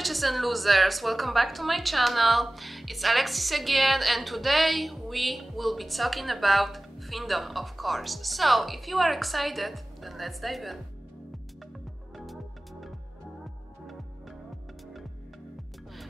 bitches and losers, welcome back to my channel. It's Alexis again and today we will be talking about Findom, of course. So, if you are excited, then let's dive in.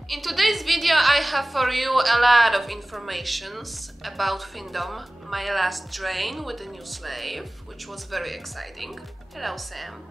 In today's video I have for you a lot of informations about Findom, my last drain with a new slave, which was very exciting. Hello Sam.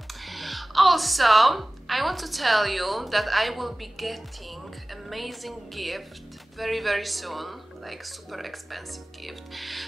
Also, I want to tell you that I will be getting amazing gift very very soon, like super expensive gift,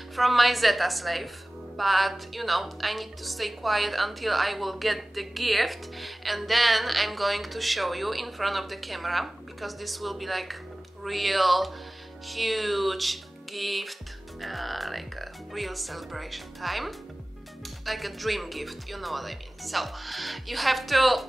from my Zeta slave. But you know, I need to stay quiet until I will get the gift and then I'm going to show you in front of the camera because this will be like real huge gift, uh, like a real celebration time like a dream gift, you know what I mean. So you have to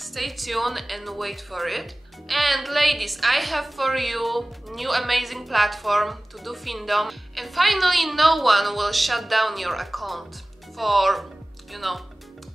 stay tuned and wait for it. And ladies, I have for you new amazing platform to do Findom. And finally no one will shut down your account for, you know,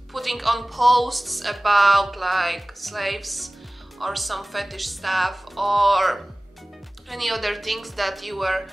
putting on posts about like slaves or some fetish stuff or any other things that you were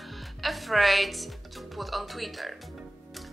afraid to put on Twitter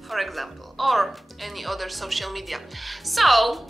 for example, or any other social media. So,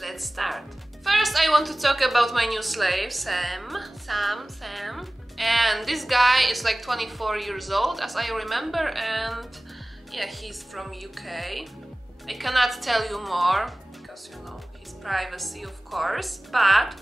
let's start. First, I want to talk about my new slave, Sam. Sam, Sam. And this guy is like 24 years old, as I remember, and yeah, he's from UK. I cannot tell you more, because you know, his privacy, of course, but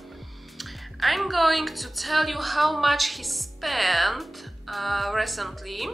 I'm going to tell you how much he spent uh, recently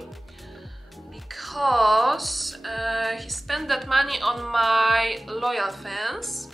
because uh, he spent that money on my loyal fans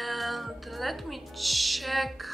and let me check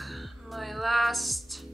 my last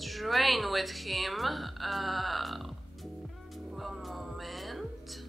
drain with him. Uh, one moment.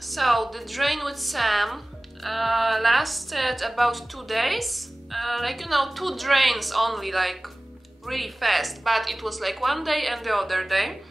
So the drain with Sam uh, lasted about two days. Uh, like you know two drains only like really fast. But it was like one day and the other day.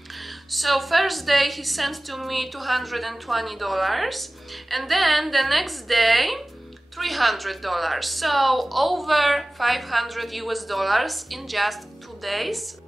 So first day he sent to me $220 and then the next day $300 so over 500 US dollars in just two days.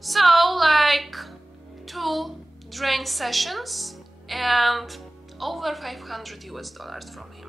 So like two drain sessions and over 500 US dollars from him.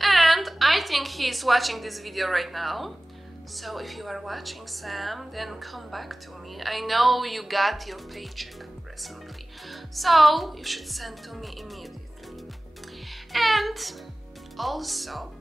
And I think he's watching this video right now. So if you are watching Sam then come back to me. I know you got your paycheck recently. So you should send to me immediately. And also,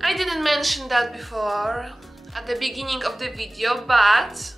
I didn't mention that before at the beginning of the video, but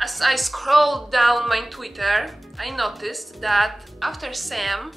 as I scrolled down my Twitter, I noticed that after Sam,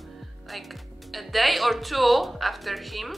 like a day or two after him,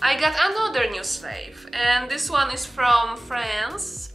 I got another new slave. And this one is from France,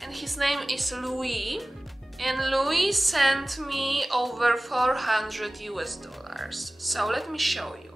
and his name is Louis and Louis sent me over 400 US dollars. So let me show you.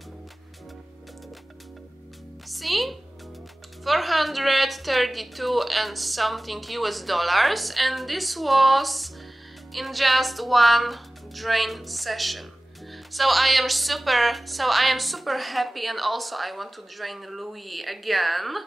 See? 432 and something US dollars and this was in just one drain session. So I am super so I am super happy and also I want to drain Louis again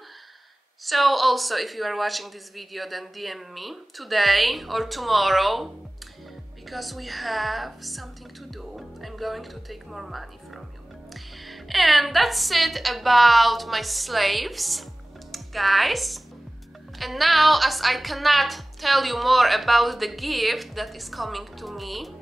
so also if you are watching this video then DM me today or tomorrow because we have something to do. I'm going to take more money from you. And that's it about my slaves, guys. And now as I cannot tell you more about the gift that is coming to me,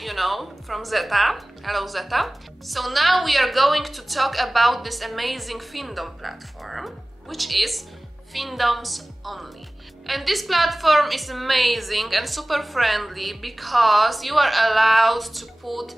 you know, from Zeta. Hello Zeta. So now we are going to talk about this amazing Findom platform which is Findoms only. And this platform is amazing and super friendly because you are allowed to put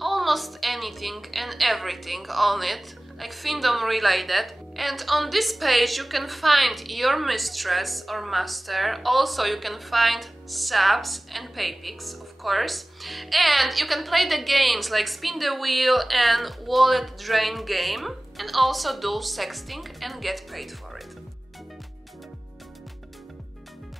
almost anything and everything on it, like Findom related. And on this page you can find your mistress or master, also you can find subs and paypigs, of course. And you can play the games like Spin the Wheel and Wallet Drain game and also do sexting and get paid for it.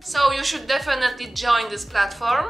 So you should definitely join this platform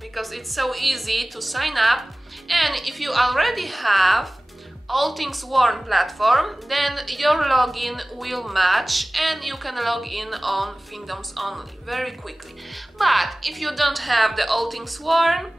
because it's so easy to sign up and if you already have All Things Worn platform, then your login will match and you can log in on Findoms only very quickly. But if you don't have the All Things Worn,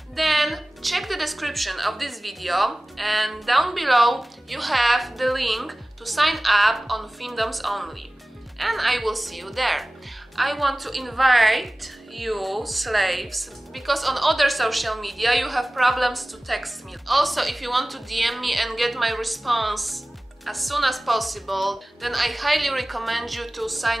then check the description of this video and down below you have the link to sign up on Findoms only. And I will see you there. I want to invite you slaves because on other social media you have problems to text me. Also, if you want to DM me and get my response as soon as possible, then I highly recommend you to sign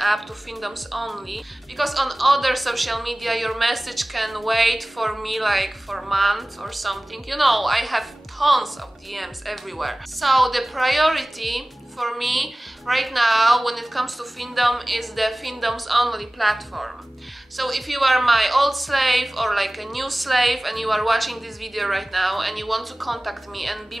up to Findoms only because on other social media your message can wait for me like for months or something. You know, I have tons of DMs everywhere. So the priority for me right now when it comes to Findom is the Findoms only platform. So if you are my old slave or like a new slave and you are watching this video right now and you want to contact me and be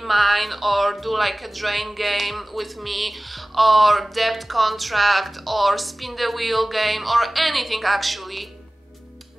mine or do like a drain game with me or debt contract or spin the wheel game or anything actually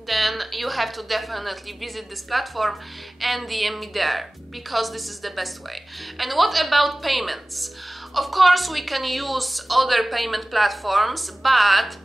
then you have to definitely visit this platform and DM me there because this is the best way. And what about payments? Of course, we can use other payment platforms, but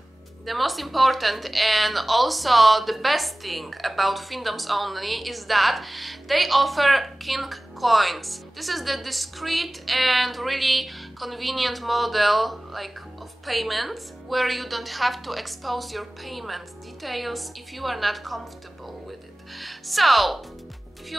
the most important and also the best thing about Findoms only is that they offer King coins. This is the discreet and really convenient model like of payments where you don't have to expose your payment details if you are not comfortable with it. So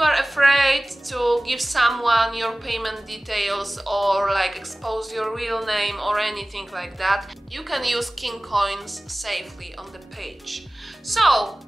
you are afraid to give someone your payment details or like expose your real name or anything like that, you can use King Coins safely on the page. So,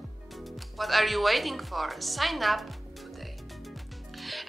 what are you waiting for? Sign up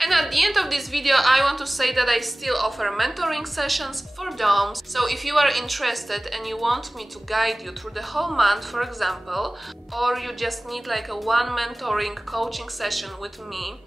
and at the end of this video I want to say that I still offer mentoring sessions for DOMs, so if you are interested and you want me to guide you through the whole month for example, or you just need like a one mentoring coaching session with me,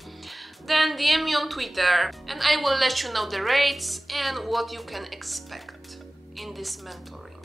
then DM me on Twitter and I will let you know the rates and what you can expect in this mentoring.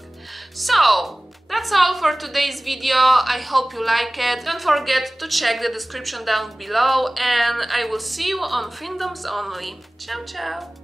So, that's all for today's video, I hope you like it. Don't forget to check the description down below and I will see you on Findoms only. Ciao ciao!